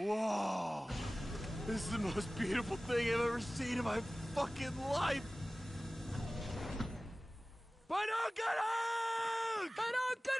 Whoa! This is the most beautiful thing I've ever seen in my fucking life! Badunkanunk! Badunkanunk!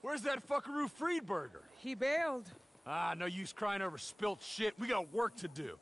Where's that fuckaroo Friedberger? He bailed. Ah, no use crying over spilt shit. We got work to do.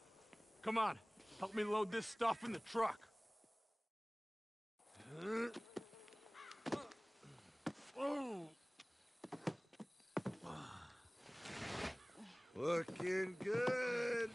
Come on, help me load this stuff in the truck. Looking good.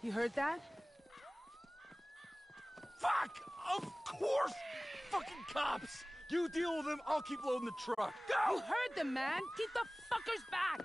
You heard that? Fuck! Of course! Fucking cops! You deal with them, I'll keep loading the truck. Go! You heard them, man! Keep the fuckers back!